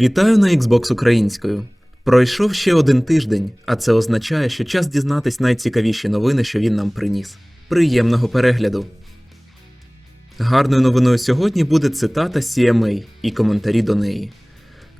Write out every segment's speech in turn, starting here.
Вітаю на Xbox українською. Пройшов ще один тиждень, а це означає, що час дізнатись найцікавіші новини, що він нам приніс. Приємного перегляду! Гарною новиною сьогодні буде цитата CMA і коментарі до неї.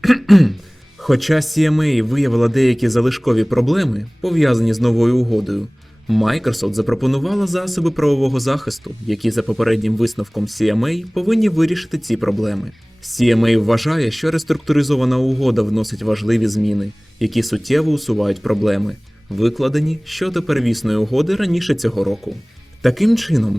Хоча CMA виявила деякі залишкові проблеми, пов'язані з новою угодою, Microsoft запропонувала засоби правового захисту, які за попереднім висновком CMA повинні вирішити ці проблеми. CMA вважає, що реструктуризована угода вносить важливі зміни, які суттєво усувають проблеми, викладені щодо первісної угоди раніше цього року. Таким чином,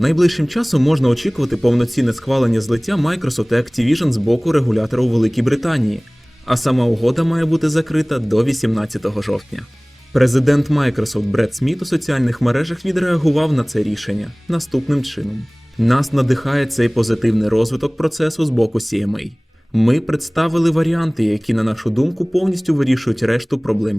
найближчим часом можна очікувати повноцінне схвалення злиття Microsoft і Activision з боку регулятора у Великій Британії, а сама угода має бути закрита до 18 жовтня. Президент Microsoft Бред Сміт у соціальних мережах відреагував на це рішення наступним чином: нас надихає цей позитивний розвиток процесу з боку CMA. Ми представили варіанти, які, на нашу думку, повністю вирішують решту проблем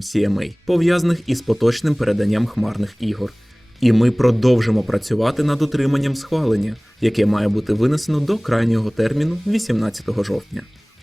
CMA, пов'язаних із поточним переданням хмарних ігор. І ми продовжимо працювати над утриманням схвалення, яке має бути винесено до крайнього терміну 18 жовтня.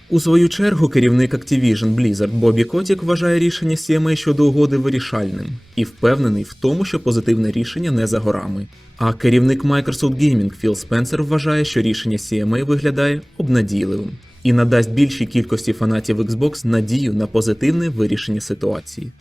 У свою чергу керівник Activision Blizzard Бобі Котік вважає рішення CMA щодо угоди вирішальним і впевнений в тому, що позитивне рішення не за горами. А керівник Microsoft Gaming Філ Спенсер вважає, що рішення CMA виглядає обнадійливим і надасть більшій кількості фанатів Xbox надію на позитивне вирішення ситуації.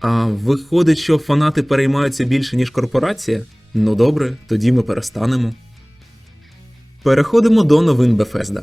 А виходить, що фанати переймаються більше, ніж корпорація? Ну добре, тоді ми перестанемо. Переходимо до новин Bethesda.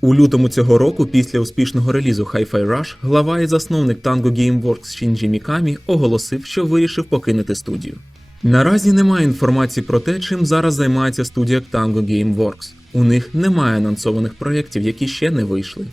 У лютому цього року, після успішного релізу Hi-Fi Rush, глава і засновник Tango Gameworks Шінджі Мікамі оголосив, що вирішив покинути студію. Наразі немає інформації про те, чим зараз займається студія Tango Gameworks. У них немає анонсованих проєктів, які ще не вийшли.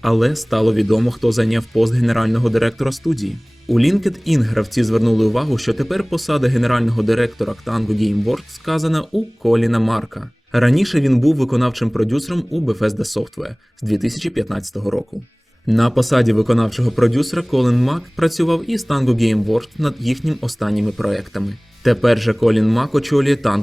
Але стало відомо, хто зайняв пост генерального директора студії. У LinkedIn гравці звернули увагу, що тепер посада генерального директора Tango Gameworks сказана у Коліна Марка. Раніше він був виконавчим продюсером у Bethesda Software з 2015 року. На посаді виконавчого продюсера Колін Мак працював із Tango Gameworks над їхніми останніми проектами. Тепер же Колін Мак очолює Tango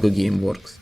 Gameworks.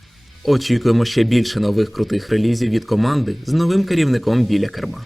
Очікуємо ще більше нових крутих релізів від команди з новим керівником біля керма.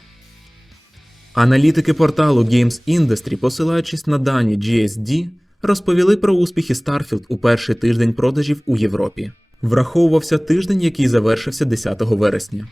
Аналітики порталу Games Industry, посилаючись на дані GSD, розповіли про успіхи Starfield у перший тиждень продажів у Європі. Враховувався тиждень, який завершився 10 вересня.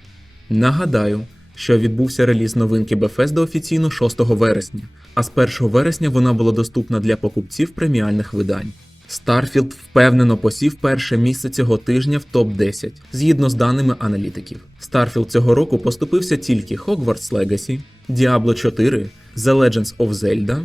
Нагадаю, що відбувся реліз новинки Bethesda офіційно 6 вересня, а з 1 вересня вона була доступна для покупців преміальних видань. Starfield впевнено посів перше місце цього тижня в топ-10, згідно з даними аналітиків. Starfield цього року поступився тільки Hogwarts Legacy, Diablo 4, The Legends of Zelda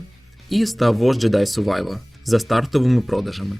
і Star Wars Jedi Survivor за стартовими продажами.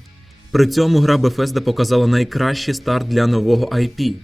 При цьому гра Bethesda показала найкращий старт для нового IP.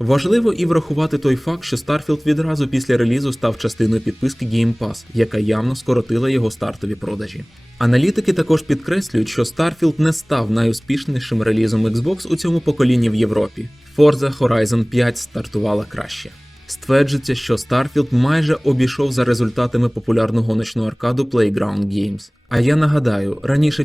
Важливо і врахувати той факт, що Starfield відразу після релізу став частиною підписки Game Pass, яка явно скоротила його стартові продажі. Аналітики також підкреслюють, що Starfield не став найуспішнішим релізом Xbox у цьому поколінні в Європі. Forza Horizon 5 стартувала краще. Стверджується, що Starfield майже обійшов за результатами популярну гоночну аркаду Playground Games. А я нагадаю, раніше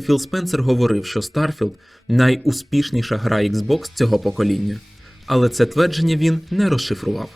Філ Спенсер говорив, що Starfield найуспішніша гра Xbox цього покоління, але це твердження він не розшифрував.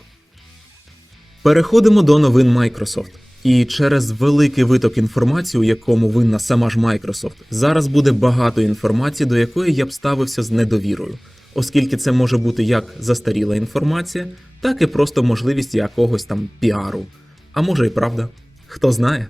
Переходимо до новин Microsoft. І через великий виток інформації, у якому винна сама ж Microsoft, зараз буде багато інформації, до якої я б ставився з недовірою, оскільки це може бути як застаріла інформація, так і просто можливість якогось там піару. А може і правда, хто знає.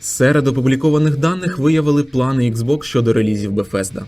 Серед опублікованих даних виявили плани Xbox щодо релізів Bethesda.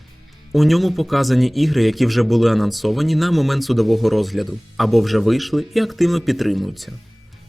У ньому показані ігри, які вже були анонсовані на момент судового розгляду, або вже вийшли і активно підтримуються.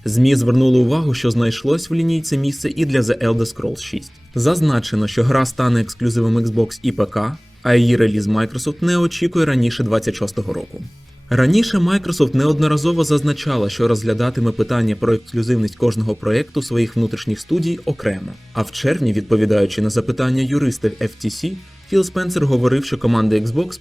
ЗМІ звернули увагу, що знайшлось в лінійці місце і для The Elder Scrolls 6. Зазначено, що гра стане ексклюзивом Xbox і ПК, а її реліз Microsoft не очікує раніше 26-го року. Раніше Microsoft неодноразово зазначала, що розглядатиме питання про ексклюзивність кожного проєкту своїх внутрішніх студій окремо. А в червні, відповідаючи на запитання юристів FTC, Філ Спенсер говорив, що команда Xbox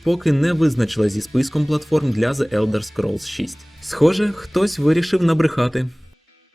поки не визначила зі списком платформ для The Elder Scrolls 6. Схоже, хтось вирішив набрехати.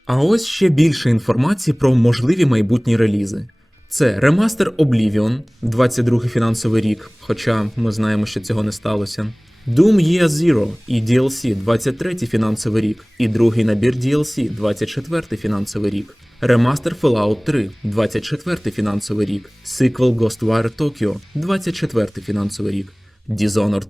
А ось ще більше інформації про можливі майбутні релізи. Це ремастер Oblivion, 22 фінансовий рік, хоча ми знаємо, що цього не сталося. Doom Year Zero і DLC 23 фінансовий рік, і другий набір DLC 24 фінансовий рік. Ремастер Fallout 3 24 фінансовий рік, сиквел Ghostwire Tokyo 24 фінансовий рік, Dishonored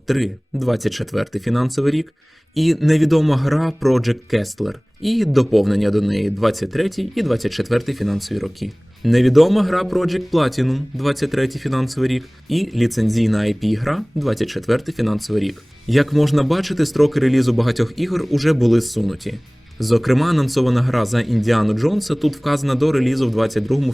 3 24 фінансовий рік, і невідома гра Project Kessler, і доповнення до неї 23 і 24 фінансові роки. Невідома гра Project Platinum 23 фінансовий рік і ліцензійна IP гра 24 фінансовий рік. Як можна бачити, строки релізу багатьох ігор уже були зсунуті. Зокрема, анонсована гра за Індіану Джонса тут вказана до релізу в 22-му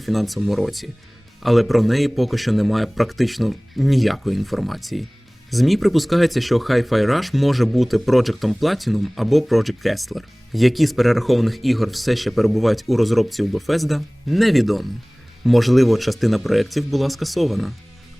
фінансовому році, але про неї поки що немає практично ніякої інформації. ЗМІ припускається, що Hi-Fi Rush може бути Project Platinum або Project Kessler. Які з перерахованих ігор все ще перебувають у розробці у Bethesda, невідомо. Можливо, частина проєктів була скасована.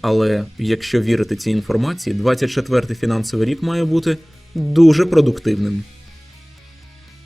Але якщо вірити цій інформації, 24-й фінансовий рік має бути дуже продуктивним.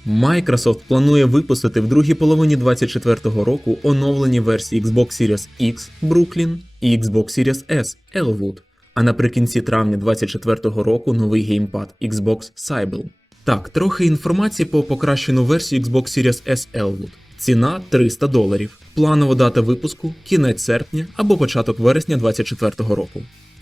Microsoft планує випустити в другій половині 2024 року оновлені версії Xbox Series X Brooklyn і Xbox Series S Elwood, а наприкінці травня 2024 року новий геймпад Xbox Cybele. Так, трохи інформації по покращену версію Xbox Series S Elwood. Ціна 300 доларів. Планова дата випуску кінець серпня або початок вересня 2024 року.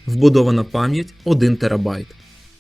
Вбудована пам'ять 1 терабайт.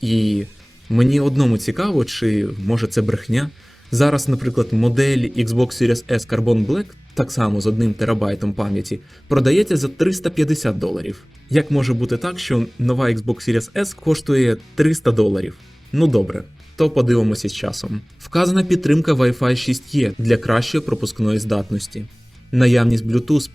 І мені одному цікаво, чи може це брехня. Зараз, наприклад, модель Xbox Series S Carbon Black, так само з 1 терабайтом пам'яті, продається за 350 доларів. Як може бути так, що нова Xbox Series S коштує 300 доларів? Ну добре, то подивимося з часом. Вказана підтримка Wi-Fi 6E для кращої пропускної здатності. Наявність Bluetooth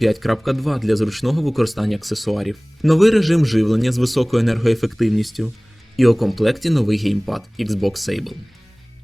5.2 для зручного використання аксесуарів, новий режим живлення з високою енергоефективністю і у комплекті новий геймпад Xbox Sable.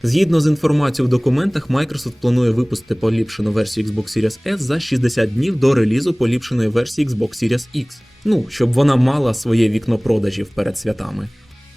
Згідно з інформацією в документах, Microsoft планує випустити поліпшену версію Xbox Series S за 60 днів до релізу поліпшеної версії Xbox Series X. Ну, щоб вона мала своє вікно продажів перед святами.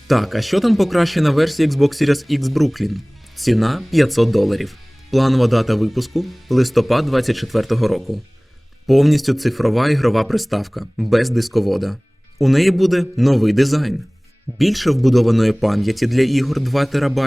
Так, а що там покращена версія Xbox Series X Brooklyn? Ціна 500 доларів. Планова дата випуску листопад 24 року. Повністю цифрова ігрова приставка без дисковода. У неї буде новий дизайн. Більше вбудованої пам'яті для ігор 2 ТБ.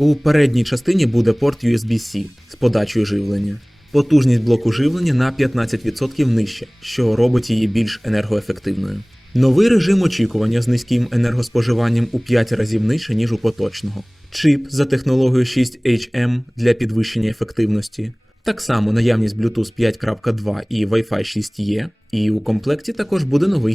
У передній частині буде порт USB-C з подачею живлення. Потужність блоку живлення на 15% нижче, що робить її більш енергоефективною. Новий режим очікування з низьким енергоспоживанням у 5 разів нижче, ніж у поточного. Чип за технологією 6HM для підвищення ефективності. Так само наявність Bluetooth 5.2 і Wi-Fi 6E, і у комплекті також буде новий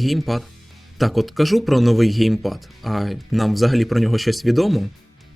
геймпад. Так от кажу про новий геймпад, а нам взагалі про нього щось відомо?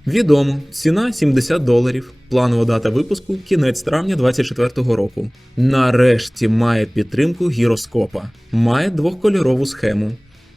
Відомо, ціна 70 доларів, планова дата випуску кінець травня 2024 року. Нарешті має підтримку гіроскопа, має двохкольорову схему,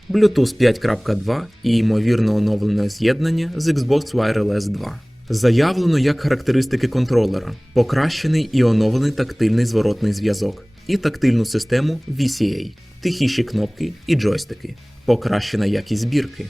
Bluetooth 5.2 і ймовірно оновлене з'єднання з Xbox Wireless 2. Заявлено як характеристики контролера, покращений і оновлений тактильний зворотний зв'язок, і тактильну систему VCA, тихіші кнопки і джойстики, покращена якість збірки.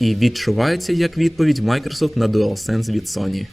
І відчувається як відповідь Microsoft на DualSense від Sony.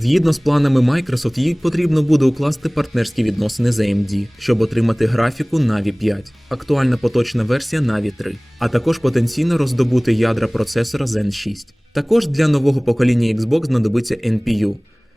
Згідно з планами Microsoft, їй потрібно буде укласти партнерські відносини з AMD, щоб отримати графіку Navi 5, актуальна поточна версія Navi 3, а також потенційно роздобути ядра процесора Zen 6. Також для нового покоління Xbox знадобиться NPU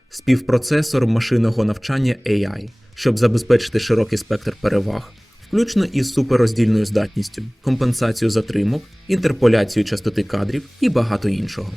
співпроцесор машинного навчання AI, щоб забезпечити широкий спектр переваг, включно із суперроздільною здатністю, компенсацію затримок, інтерполяцію частоти кадрів і багато іншого.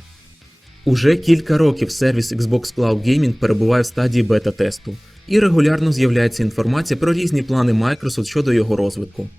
Уже кілька років сервіс Xbox Cloud Gaming перебуває в стадії бета-тесту, і регулярно з'являється інформація про різні плани Microsoft щодо його розвитку.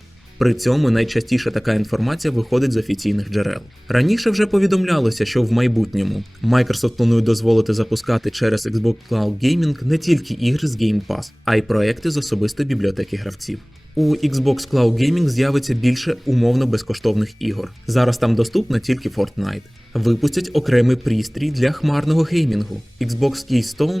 При цьому найчастіше така інформація виходить з офіційних джерел. Раніше вже повідомлялося, що в майбутньому Microsoft планує дозволити запускати через Xbox Cloud Gaming не тільки ігри з Game Pass, а й проекти з особистої бібліотеки гравців. У Xbox Cloud Gaming з'явиться більше умовно безкоштовних ігор. Зараз там доступна тільки Fortnite. Випустять окремий пристрій для хмарного геймінгу. Xbox Keystone,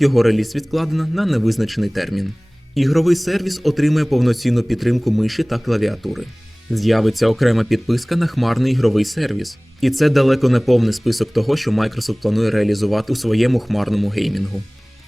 його реліз відкладено на невизначений термін. Ігровий сервіс отримає повноцінну підтримку миші та клавіатури. З'явиться окрема підписка на хмарний ігровий сервіс. І це далеко не повний список того, що Microsoft планує реалізувати у своєму хмарному геймінгу.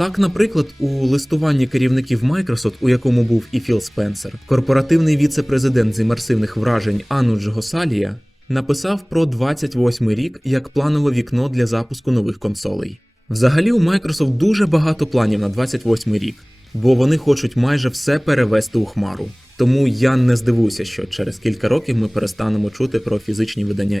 Так, наприклад, у листуванні керівників Microsoft, у якому був і Філ Спенсер, корпоративний віце-президент з імерсивних вражень Ануджо Госалія написав про 28 рік як планове вікно для запуску нових консолей. Взагалі, у Microsoft дуже багато планів на 28 рік, бо вони хочуть майже все перевести у хмару. Тому я не здивуюся, що через кілька років ми перестанемо чути про фізичні видання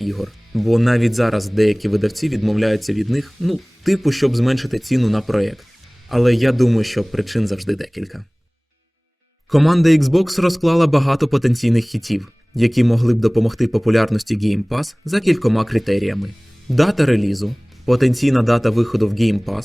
ігор. Бо навіть зараз деякі видавці відмовляються від них, ну, типу, щоб зменшити ціну на проєкт. Але я думаю, що причин завжди декілька. Команда Xbox розклала багато потенційних хітів, які могли б допомогти популярності Game Pass за кількома критеріями: дата релізу, потенційна дата виходу в Game Pass,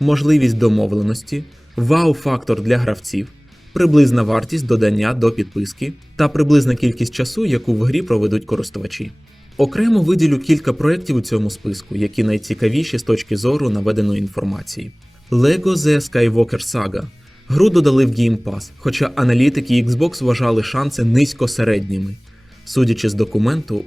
можливість домовленості, вау-фактор для гравців, приблизна вартість додання до підписки та приблизна кількість часу, яку в грі проведуть користувачі. Окремо виділю кілька проєктів у цьому списку, які найцікавіші з точки зору наведеної інформації. LEGO The Skywalker Saga. Гру додали в Game Pass, хоча аналітики Xbox вважали шанси низько середніми. Судячи з документу,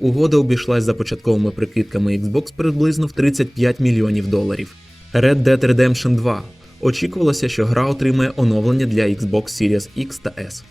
угода обійшлась за початковими прикидками Xbox приблизно в 35 мільйонів доларів. Red Dead Redemption 2. Очікувалося, що гра отримає оновлення для Xbox Series X та S.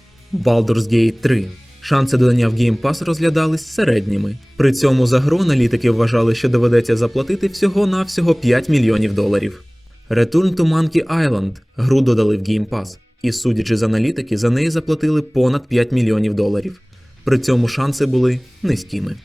Baldur's Gate 3. Шанси додання в Game Pass розглядались середніми. При цьому за гру аналітики вважали, що доведеться заплатити всього-навсього 5 мільйонів доларів. Return to Monkey Island гру додали в Game Pass, і судячи з аналітики, за неї заплатили понад 5 мільйонів доларів. При цьому шанси були низькими.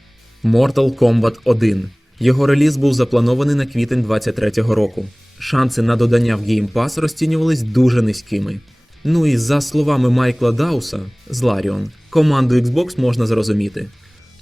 Mortal Kombat 1. Його реліз був запланований на квітень 23-го року. Шанси на додання в Game Pass розцінювались дуже низькими. Ну і за словами Майкла Дауса з Larion, команду Xbox можна зрозуміти.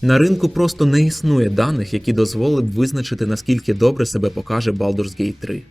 На ринку просто не існує даних, які дозволили б визначити, наскільки добре себе покаже Baldur's Gate 3.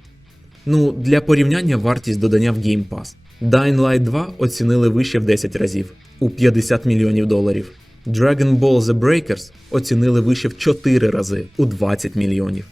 Ну, для порівняння вартість додання в Game Pass. Dying Light 2 оцінили вище в 10 разів у 50 мільйонів доларів. Dragon Ball The Breakers оцінили вище в 4 рази у 20 мільйонів.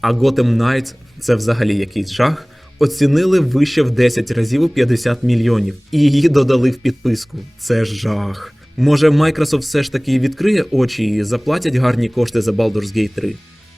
А Gotham Knights це взагалі якийсь жах. Оцінили вище в 10 разів у 50 мільйонів і її додали в підписку. Це жах. Може, Microsoft все ж таки відкриє очі і заплатять гарні кошти за Baldur's Gate 3?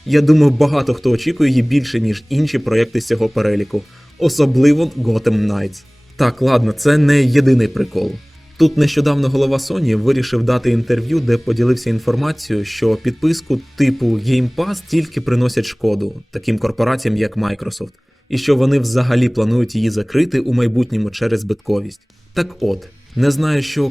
Я думаю, багато хто очікує її більше, ніж інші проекти з цього переліку, особливо Gotham Knights. Так, ладно, це не єдиний прикол. Тут нещодавно голова Sony вирішив дати інтерв'ю, де поділився інформацією, що підписку типу Game Pass тільки приносять шкоду таким корпораціям, як Microsoft, і що вони взагалі планують її закрити у майбутньому через збитковість. Так от, не знаю, що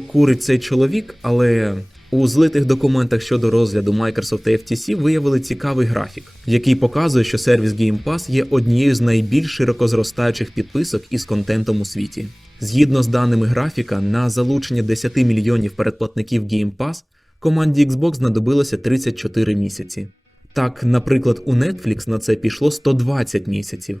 курить цей чоловік, але у злитих документах щодо розгляду Microsoft та FTC виявили цікавий графік, який показує, що сервіс Game Pass є однією з найбільш широко зростаючих підписок із контентом у світі. Згідно з даними графіка, на залучення 10 мільйонів передплатників Game Pass команді Xbox знадобилося 34 місяці. Так, наприклад, у Netflix на це пішло 120 місяців,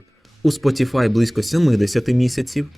у Spotify близько 70 місяців,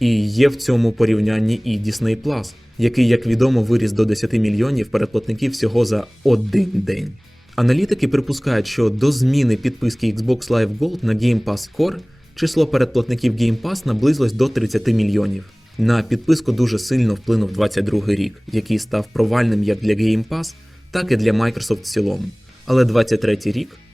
і є в цьому порівнянні і Disney Plus, який, як відомо, виріс до 10 мільйонів передплатників всього за один день. Аналітики припускають, що до зміни підписки Xbox Live Gold на Game Pass Core число передплатників Game Pass наблизилось до 30 мільйонів. На підписку дуже сильно вплинув 22 рік, який став провальним як для Game Pass, так і для Microsoft в цілому. Але 23 рік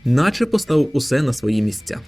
наче поставив усе на свої місця.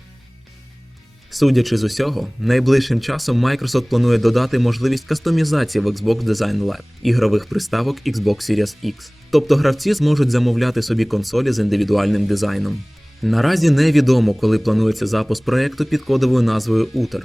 Судячи з усього, найближчим часом Microsoft планує додати можливість кастомізації в Xbox Design Lab ігрових приставок Xbox Series X. Тобто гравці зможуть замовляти собі консолі з індивідуальним дизайном. Наразі невідомо, коли планується запуск проекту під кодовою назвою Uther.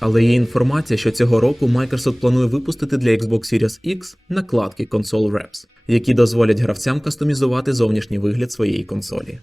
Але є інформація, що цього року Microsoft планує випустити для Xbox Series X накладки Console Wraps, які дозволять гравцям кастомізувати зовнішній вигляд своєї консолі.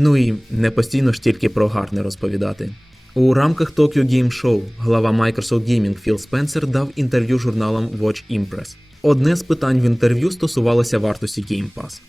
Ну і не постійно ж тільки про гарне розповідати. У рамках Tokyo Game Show глава Microsoft Gaming Філ Спенсер дав інтерв'ю журналам Watch Impress. Одне з питань в інтерв'ю стосувалося вартості Game Pass.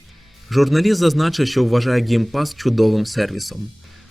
Журналіст зазначив, що вважає Game Pass чудовим сервісом,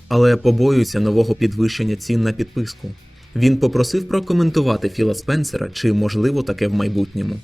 але побоюється нового підвищення цін на підписку. Він попросив прокоментувати Філа Спенсера, чи можливо таке в майбутньому.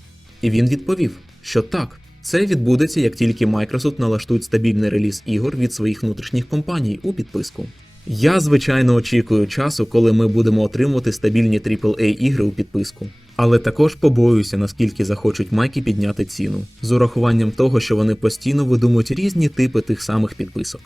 І він відповів, що так, це відбудеться, як тільки Microsoft налаштують стабільний реліз ігор від своїх внутрішніх компаній у підписку. Я, звичайно, очікую часу, коли ми будемо отримувати стабільні AAA ігри у підписку. Але також побоююся, наскільки захочуть майки підняти ціну, з урахуванням того, що вони постійно видумують різні типи тих самих підписок.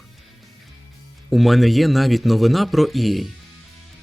У мене є навіть новина про EA.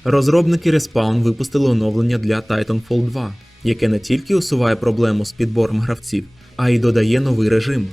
Розробники Respawn випустили оновлення для Titanfall 2, яке не тільки усуває проблему з підбором гравців, а й додає новий режим.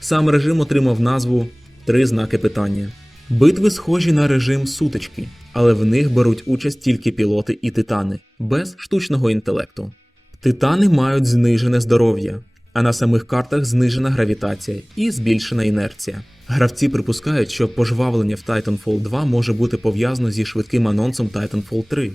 Сам режим отримав назву Три знаки питання. Битви схожі на режим сутички, але в них беруть участь тільки пілоти і титани, без штучного інтелекту. Титани мають знижене здоров'я, а на самих картах знижена гравітація і збільшена інерція. Гравці припускають, що пожвавлення в Titanfall 2 може бути пов'язано зі швидким анонсом Titanfall 3.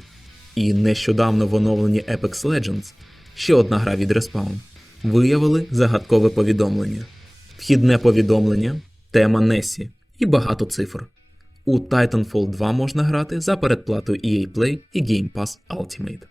І нещодавно в оновленні Apex Legends, ще одна гра від Respawn, виявили загадкове повідомлення. Вхідне повідомлення, тема Несі і багато цифр. У Titanfall 2 можна грати за передплатою EA Play і Game Pass Ultimate.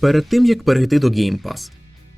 Перед тим як перейти до Game Pass,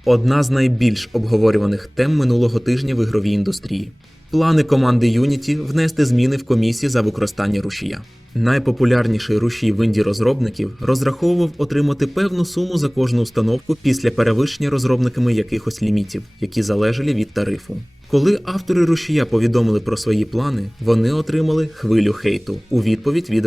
одна з найбільш обговорюваних тем минулого тижня в ігровій індустрії. Плани команди Unity внести зміни в комісії за використання рушія. Найпопулярніший рушій в інді розробників розраховував отримати певну суму за кожну установку після перевищення розробниками якихось лімітів, які залежали від тарифу. Коли автори рушія повідомили про свої плани, вони отримали хвилю хейту у відповідь від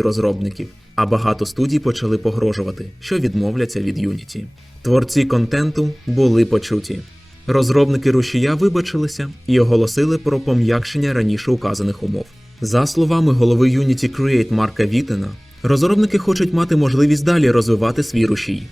розробників, а багато студій почали погрожувати, що відмовляться від Unity. Творці контенту були почуті. Розробники рушія вибачилися і оголосили про пом'якшення раніше указаних умов. За словами голови Unity Create Марка Вітена, розробники хочуть мати можливість далі розвивати свій рушій,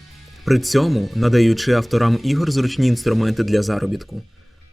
при цьому надаючи авторам ігор зручні інструменти для заробітку.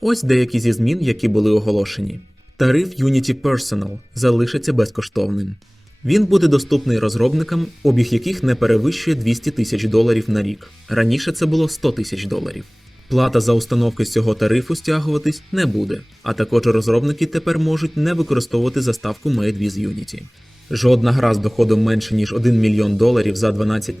Ось деякі зі змін, які були оголошені. Тариф Unity Personal залишиться безкоштовним. Він буде доступний розробникам, обіг яких не перевищує 200 тисяч доларів на рік. Раніше це було 100 тисяч доларів. Плата за установки з цього тарифу стягуватись не буде, а також розробники тепер можуть не використовувати заставку Made with Unity. Жодна гра з доходом менше ніж 1 мільйон доларів за 12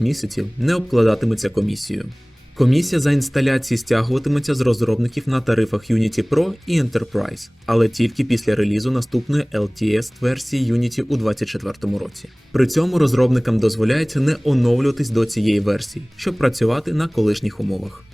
місяців не обкладатиметься комісією. Комісія за інсталяції стягуватиметься з розробників на тарифах Unity Pro і Enterprise, але тільки після релізу наступної LTS версії Unity у 2024 році. При цьому розробникам дозволяється не оновлюватись до цієї версії, щоб працювати на колишніх умовах.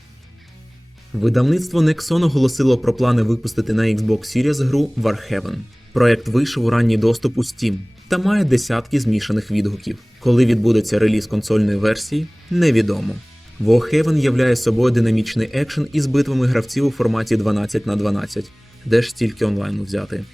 Видавництво Nexon оголосило про плани випустити на Xbox Series гру Warhaven. Проект вийшов у ранній доступ у Steam та має десятки змішаних відгуків. Коли відбудеться реліз консольної версії, невідомо. Warhaven являє собою динамічний екшен із битвами гравців у форматі 12 на 12, де ж стільки онлайну взяти.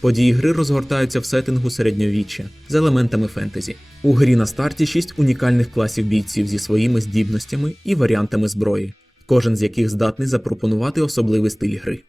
Події гри розгортаються в сеттингу середньовіччя з елементами фентезі. У грі на старті 6 унікальних класів бійців зі своїми здібностями і варіантами зброї, кожен з яких здатний запропонувати особливий стиль гри.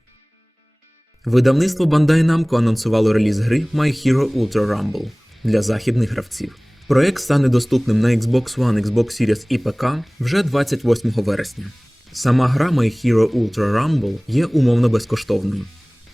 Видавництво Bandai Namco анонсувало реліз гри My Hero Ultra Rumble для західних гравців. Проект стане доступним на Xbox One, Xbox Series і ПК вже 28 вересня. Сама гра My Hero Ultra Rumble є умовно безкоштовною.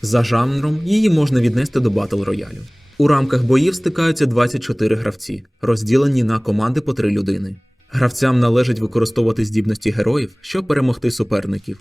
За жанром її можна віднести до Battle Royale. У рамках боїв стикаються 24 гравці, розділені на команди по 3 людини. Гравцям належить використовувати здібності героїв, щоб перемогти суперників.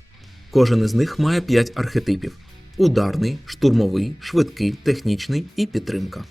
Кожен із них має 5 архетипів: ударний, штурмовий, швидкий, технічний і підтримка.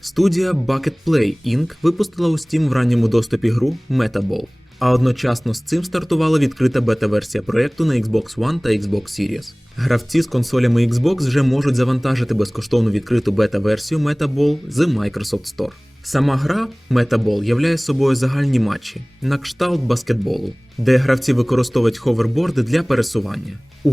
Студія Bucket Play Inc. випустила у Steam в ранньому доступі гру Metaball, а одночасно з цим стартувала відкрита бета-версія проєкту на Xbox One та Xbox Series. Гравці з консолями Xbox вже можуть завантажити безкоштовну відкриту бета-версію Metaball з Microsoft Store. Сама гра Metaball являє собою загальні матчі на кшталт баскетболу, де гравці використовують ховерборди для пересування. У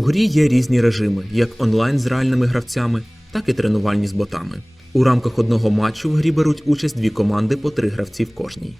грі є різні режими, як онлайн з реальними гравцями, так і тренувальні з ботами. У рамках одного матчу в грі беруть участь дві команди по три гравці в кожній.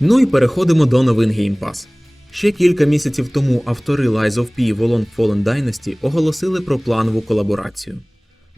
Ну і переходимо до новин Game Pass. Ще кілька місяців тому автори Lies of P і Wolong Fallen Dynasty оголосили про планову колаборацію.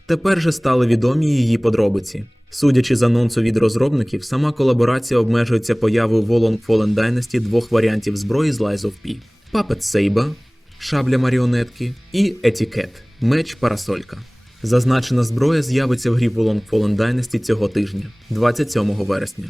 Тепер же стали відомі її подробиці. Судячи з анонсу від розробників, сама колаборація обмежується появою Wolong Fallen Dynasty двох варіантів зброї з Lies of P: Puppet Saber, шабля маріонетки, і Etiquette – меч парасолька. Зазначена зброя з'явиться в грі Wolong Fallen Dynasty цього тижня, 27 вересня.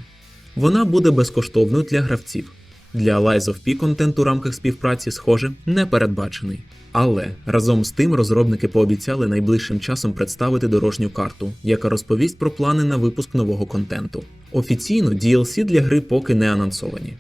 Вона буде безкоштовною для гравців. Для Lies of P контент у рамках співпраці, схоже, не передбачений. Але разом з тим розробники пообіцяли найближчим часом представити дорожню карту, яка розповість про плани на випуск нового контенту. Офіційно DLC для гри поки не анонсовані.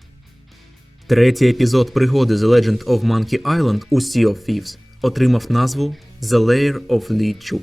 Третій епізод пригоди The Legend of Monkey Island у Sea of Thieves отримав назву The Lair of Lee Chuk.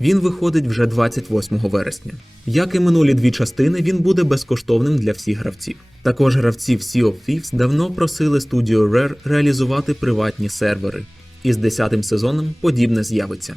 Він виходить вже 28 вересня. Як і минулі дві частини, він буде безкоштовним для всіх гравців. Також гравці в Sea of Thieves давно просили студію Rare реалізувати приватні сервери. І з 10 сезоном подібне з'явиться.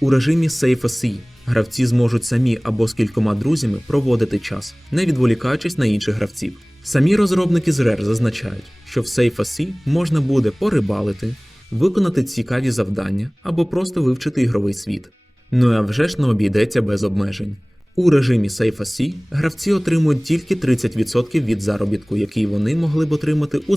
У режимі Safe Sea гравці зможуть самі або з кількома друзями проводити час, не відволікаючись на інших гравців. Самі розробники з Rare зазначають, що в Safe Sea можна буде порибалити, виконати цікаві завдання або просто вивчити ігровий світ. Ну а вже ж не обійдеться без обмежень. У режимі Safe Sea гравці отримують тільки 30% від заробітку, який вони могли б отримати у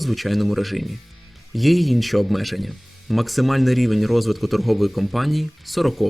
звичайному режимі. Є й інші обмеження. Максимальний рівень розвитку торгової компанії 40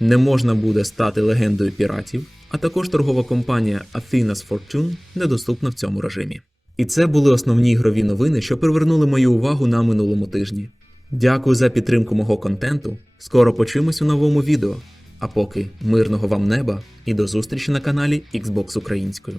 Не можна буде стати легендою піратів, а також торгова компанія Athena's Fortune недоступна в цьому режимі. І це були основні ігрові новини, що привернули мою увагу на минулому тижні. Дякую за підтримку мого контенту. Скоро почуємось у новому відео. А поки мирного вам неба і до зустрічі на каналі Xbox Українською.